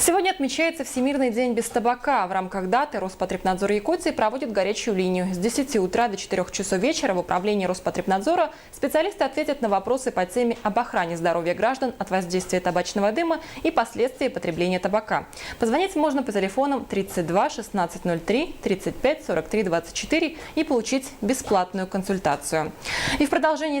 Сегодня отмечается Всемирный день без табака. В рамках даты Роспотребнадзор Якутии проводит горячую линию. С 10 утра до 4 часов вечера в управлении Роспотребнадзора специалисты ответят на вопросы по теме об охране здоровья граждан от воздействия табачного дыма и последствий потребления табака. Позвонить можно по телефонам 32 1603 35 43 24 и получить бесплатную консультацию. И в продолжении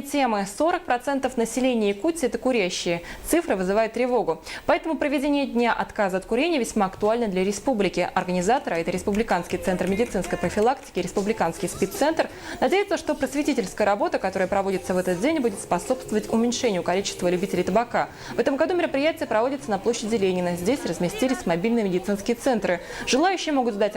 темы 40% населения Якутии – это курящие. Цифры вызывают тревогу. Поэтому проведение дня отказа от курения весьма актуально для республики. Организаторы – это Республиканский центр медицинской профилактики, Республиканский спеццентр. Надеются, что просветительская работа, которая проводится в этот день, будет способствовать уменьшению количества любителей табака. В этом году мероприятие проводится на площади Ленина. Здесь разместились мобильные медицинские центры. Желающие могут сдать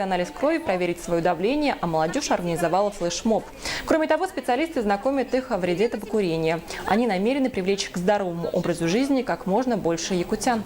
анализ крови, проверить свое давление, а молодежь организовала флешмоб. Кроме того, специалисты знакомят их о вреде табакурения. Они намерены привлечь к здоровому образу жизни как можно больше якутян.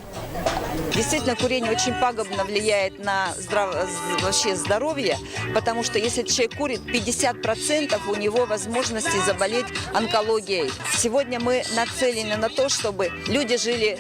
Действительно, курение очень пагубно влияет на здрав- вообще здоровье, потому что если человек курит, 50% у него возможности заболеть онкологией. Сегодня мы нацелены на то, чтобы люди жили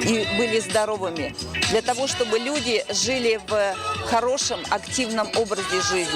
и были здоровыми, для того, чтобы люди жили в хорошем, активном образе жизни.